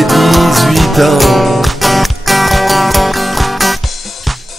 J'avais 18 ans,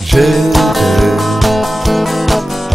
j'étais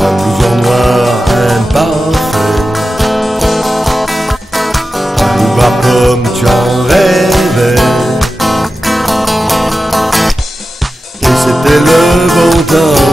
un blouson noir imparfait. Un boulevard pomme, tu en rêvais. Et c'était le bon temps.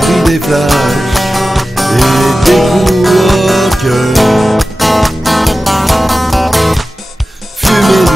Pris des flashs et des coups au cœur.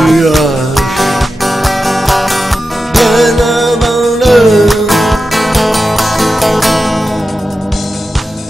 Du hache, bien avant l'heure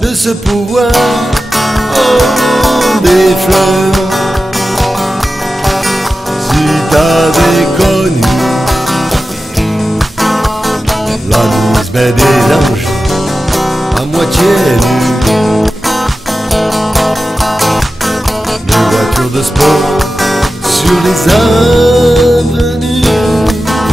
de ce pouvoir oh, des fleurs. Si t'avais connu la mise mais des moitié de sport sur les avenues.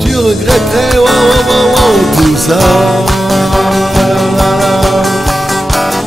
Tu regretterais wow, wow, wow, tout ça.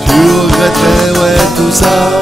Tu regretterais ouais tout ça.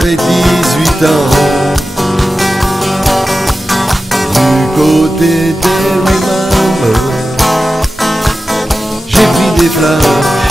J'avais 18 ans. Du côté des Remember J'ai pris des flashs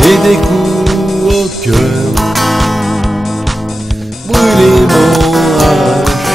et des coups au cœur. Brûler mon hache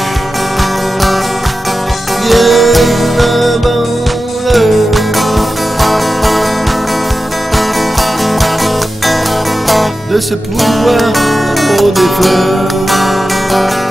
bien avant de ce pouvoir des fleurs.